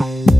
Hey,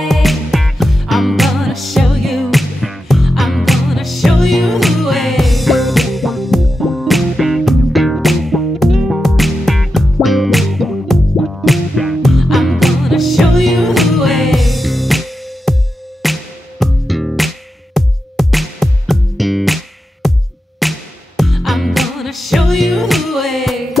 show you the way.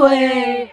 away.